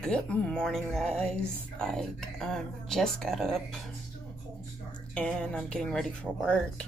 Good morning, guys. I um, just got up and I'm getting ready for work.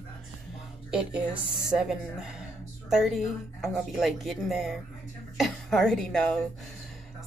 It is 7.30. I'm going to be late getting there. I already know.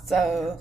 So,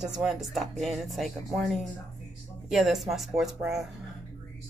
just wanted to stop in and say good morning. Yeah, that's my sports bra.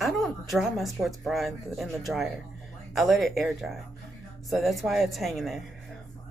I don't dry my sports bra in the, in the dryer. I let it air dry. So that's why it's hanging there.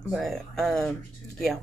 But, um, yeah.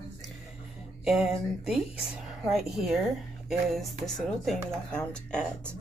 And these right here is this little thing that I found at,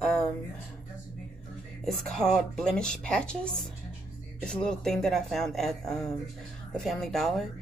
um, it's called Blemish Patches. It's a little thing that I found at um, the Family Dollar,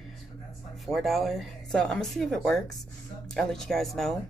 $4. So I'm going to see if it works. I'll let you guys know.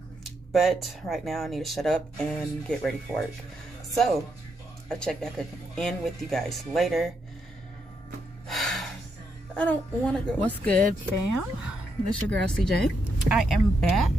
But right now I need to shut up and get ready for work. So I'll check back in with you guys later. I don't want to go. What's good, fam? This is your girl CJ. I am back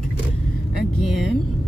again.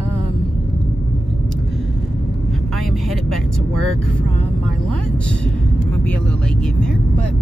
Um, I am headed back to work from my lunch. I'm gonna be a little late getting there, but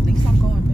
at least I'm going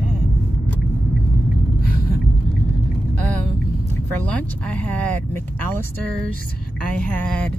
back. um, for lunch, I had McAlister's. I had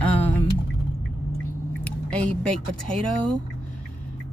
um, a baked potato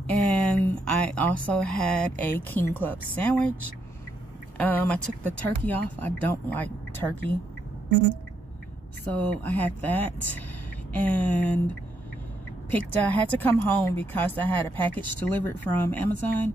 and I also had a King Club sandwich. Um, I took the turkey off. I don't like turkey. So I had that and picked, I had to come home because I had a package delivered from Amazon.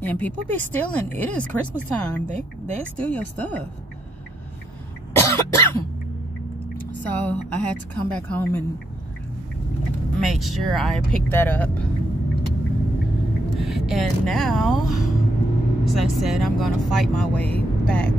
And people be stealing. It is Christmas time. They, they steal your stuff. so I had to come back home and make sure I picked that up. And now, as I said, I'm gonna fight my way back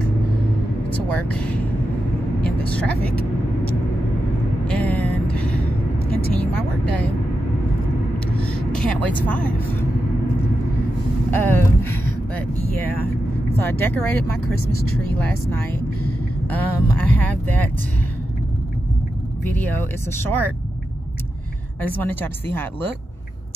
to work in this traffic and continue my work day. Can't wait to five. Um, but yeah, so I decorated my Christmas tree last night. Um, I have that video. It's a short I just wanted y'all to see how it looked.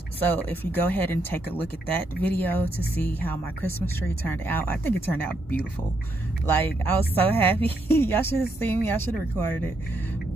So if you go ahead and take a look at that video to see how my Christmas tree turned out, I think it turned out beautiful. Like, I was so happy. y'all should have seen me. I should have recorded it.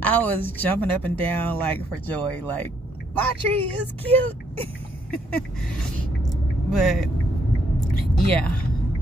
I was jumping up and down, like, for joy. Like, my tree is cute. but, yeah.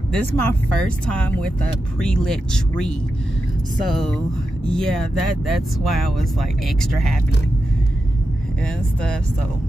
This is my first time with a pre-lit tree. So, yeah, that that's why I was, like, extra happy and stuff. So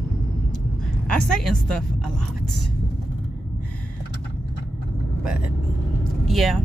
I say and stuff a lot. But yeah.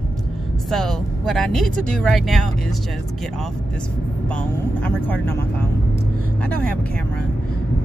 So what I need to do right now is just get off this phone. I'm recording on my phone. I don't have a camera.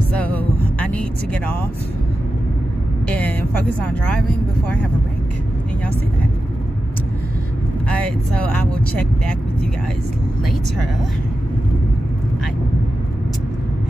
So I need to get off and focus on driving before I have a break. And y'all see that. Alright, so I will check back with you guys later.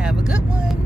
Have a good one.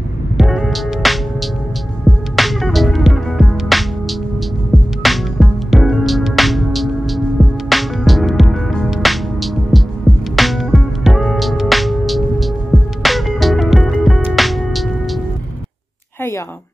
Hey y'all.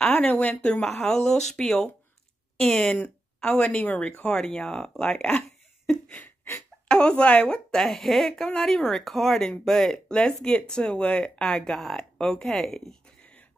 I done went through my whole little spiel and I wasn't even recording y'all. Like I I was like, what the heck? I'm not even recording, but let's get to what I got. Okay.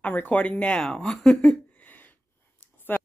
I'm recording now. so,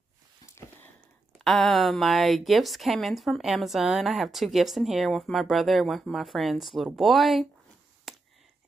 um, my gifts came in from Amazon. I have two gifts in here one for my brother, one for my friend's little boy.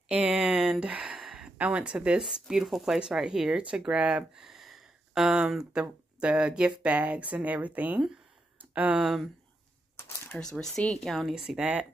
And I went to this beautiful place right here to grab um, the, the gift bags and everything. Um, there's a receipt. Y'all need to see that.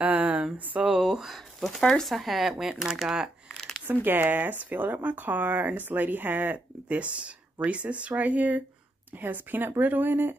Um, so, but first I had went and I got some gas, filled up my car, and this lady had this Reese's right here. It has peanut brittle in it.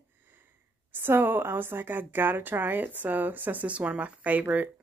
So I was like, I gotta try it. So since it's one of my favorite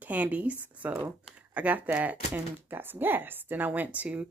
candies, so I got that and got some gas. Then I went to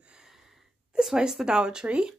this place, the Dollar Tree,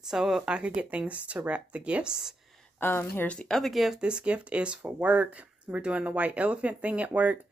so I could get things to wrap the gifts. Um, here's the other gift. This gift is for work. We're doing the white elephant thing at work.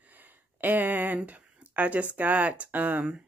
And I just got um,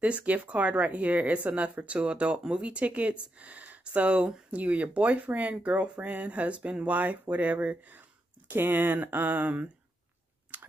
this gift card right here. It's enough for two adult movie tickets. So you, your boyfriend, girlfriend, husband, wife, whatever, can um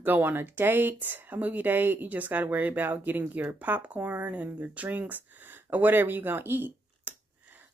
go on a date, a movie date. You just got to worry about getting your popcorn and your drinks or whatever you're going to eat.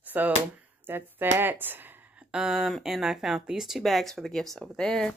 So that's that. Um, and I found these two bags for the gifts over there.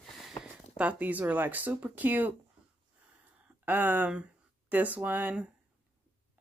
Thought these were like super cute. Um, this one,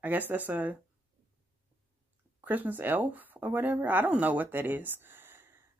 I guess that's a Christmas elf or whatever. I don't know what that is.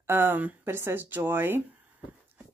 Um, but it says joy.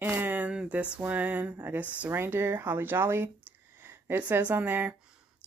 And this one, I guess it's a reindeer, Holly Jolly. It says on there.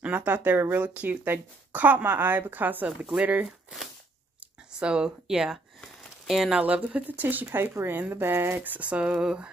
And I thought they were really cute. They caught my eye because of the glitter. So, yeah. And I love to put the tissue paper in the bags. So,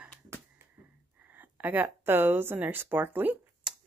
I got those and they're sparkly.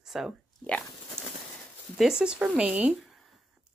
So, yeah. This is for me.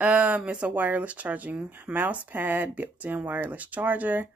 um, It's a wireless charging mouse pad, built-in wireless charger.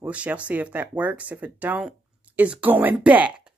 We shall see if that works. If it don't, it's going back.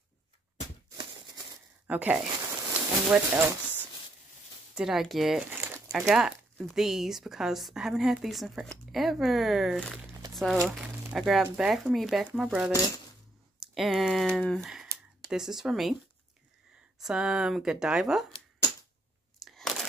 Okay. And what else did I get? I got these because I haven't had these in forever. So I grabbed bag for me, bag for my brother. And this is for me. Some Godiva.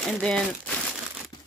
And then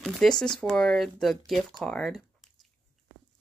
this is for the gift card.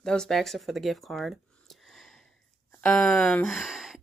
Those bags are for the gift card. Um,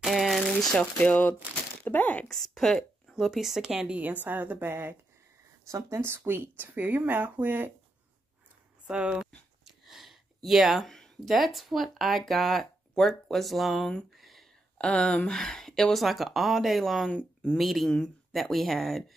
and we shall fill the bags. Put little pieces of candy inside of the bag. Something sweet to fill your mouth with. So, yeah, that's what I got. Work was long. Um, it was like an all day long meeting that we had.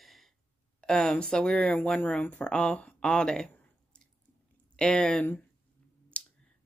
Um, so we were in one room for all all day. And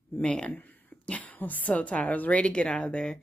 man, I was so tired. I was ready to get out of there.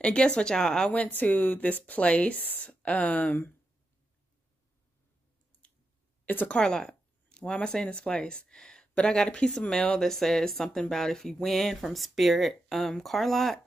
And guess what, y'all? I went to this place. Um, it's a car lot. Why am I saying this place? But I got a piece of mail that says something about if you win from Spirit um, car lot.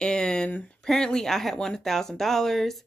And apparently I had won a thousand dollars.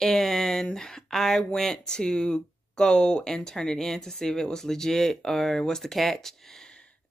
And I went to go and turn it in to see if it was legit or what's the catch.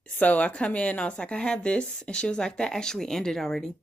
So I come in, I was like, I have this. And she was like, that actually ended already.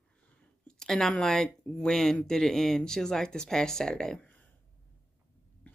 And I'm like, when did it end? She was like, this past Saturday.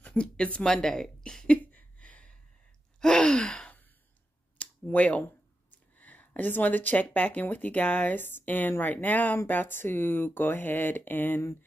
it's Monday. well, I just wanted to check back in with you guys. And right now, I'm about to go ahead and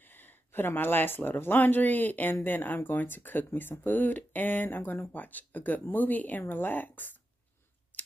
put on my last load of laundry. And then I'm going to cook me some food. And I'm going to watch a good movie and relax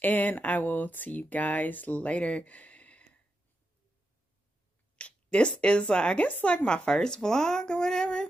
and I will see you guys later. This is, uh, I guess, like my first vlog or whatever.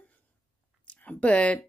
But,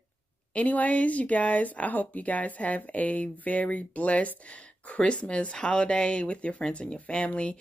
anyways, you guys, I hope you guys have a very blessed Christmas holiday with your friends and your family.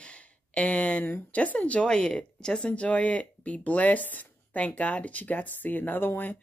And just enjoy it. Just enjoy it. Be blessed. Thank God that you got to see another one.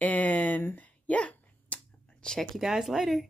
And yeah, check you guys later.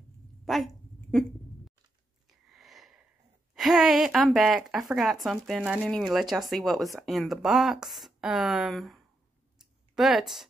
Bye. Hey, I'm back. I forgot something. I didn't even let y'all see what was in the box. Um, but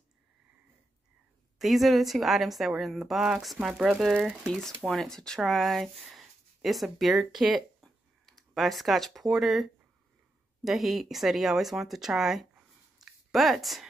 these are the two items that were in the box. My brother, he's wanted to try. It's a beer kit by Scotch Porter that he said he always wanted to try. But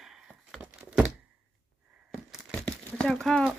what y'all call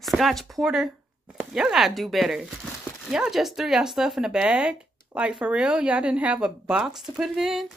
Scotch Porter? Y'all gotta do better y'all just threw y'all stuff in a bag. Like, for real, y'all didn't have a box to put it in.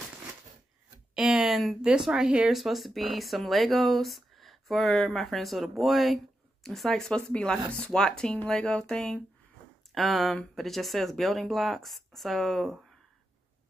And this right here is supposed to be some Legos for my friend's little boy. It's like supposed to be like a SWAT team Lego thing. Um, but it just says building blocks. So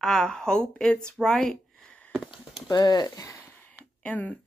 I hope it's right. But in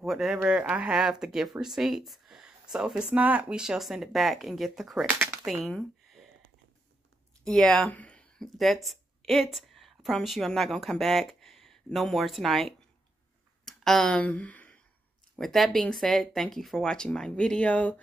whatever I have the gift receipts. So if it's not, we shall send it back and get the correct thing yeah, that's it. I promise you I'm not going to come back no more tonight. Um, with that being said, thank you for watching my video.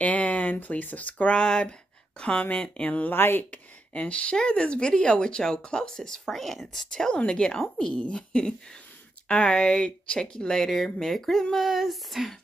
And please subscribe, comment, and like. And share this video with your closest friends. Tell them to get on me. All right. Check you later. Merry Christmas.